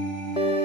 Música